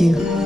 you.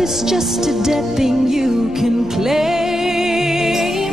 Is just a dead thing you can claim.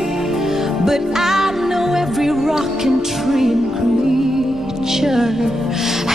But I know every rock and tree and creature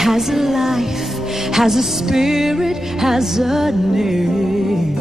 has a life, has a spirit, has a name.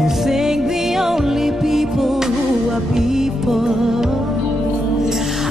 You think the only people who are people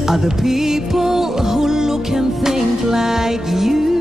are the people who look and think like you.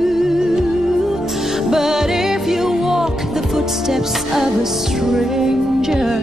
Footsteps of a stranger,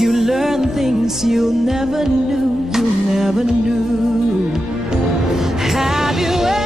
you learn things you never knew, you never knew. Have you ever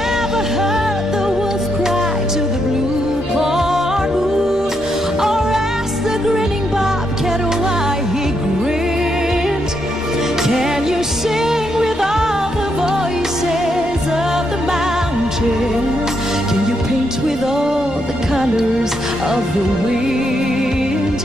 Can you paint with all the colors of the wind?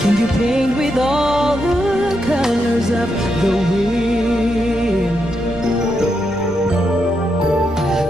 Can you paint with all the colors of the wind?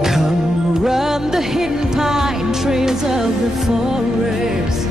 Come run the hidden pine trails of the forest.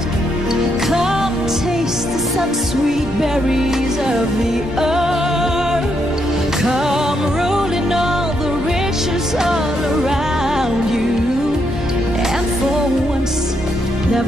Come taste the sun sweet berries of the earth.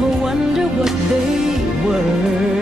Never wonder what they were.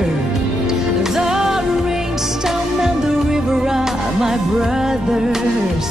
The rainstorm and the river are my brothers.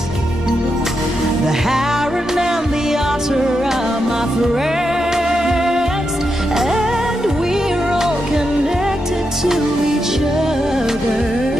The heron and the otter are my friends, and we're all connected to each other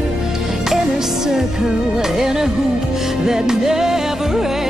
in a circle, in a hoop that never ends.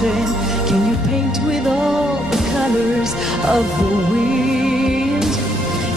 Mountain? Can you paint with all the colors of the wind?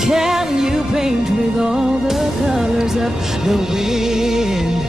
Can you paint with all the colors of the wind?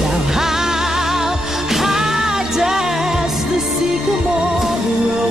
Now how high does the sycamore grow?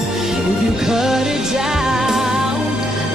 If you cut it down,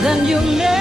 then you'll never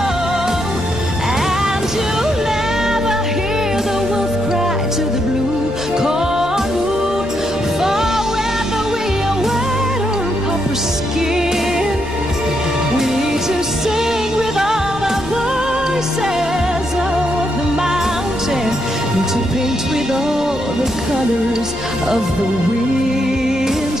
To paint with all the colors of the wind.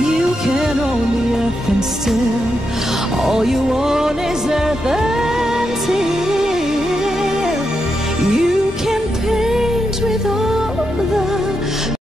You can the earth and still all you want is earth